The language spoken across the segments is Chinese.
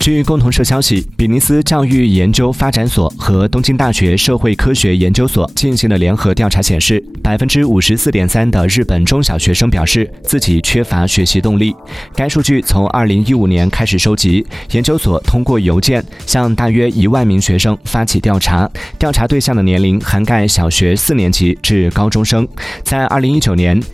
据共同社消息，比尼斯教育研究发展所和东京大学社会科学研究所进行了联合调查显示，百分之五十四点三的日本中小学生表示自己缺乏学习动力。该数据从二零一五年开始收集，研究所通过邮件向大约一万名学生发起调查，调查对象的年龄涵盖小学四年级至高中生。在二零一九年，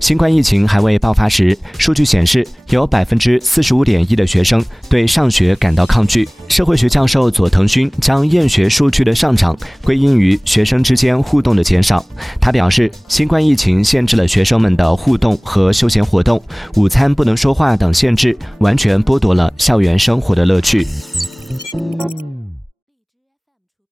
新冠疫情还未爆发时，数据显示有百分之四十五点一的学生对上学感到。抗拒。社会学教授佐藤勋将厌学数据的上涨归因于学生之间互动的减少。他表示，新冠疫情限制了学生们的互动和休闲活动，午餐不能说话等限制，完全剥夺了校园生活的乐趣。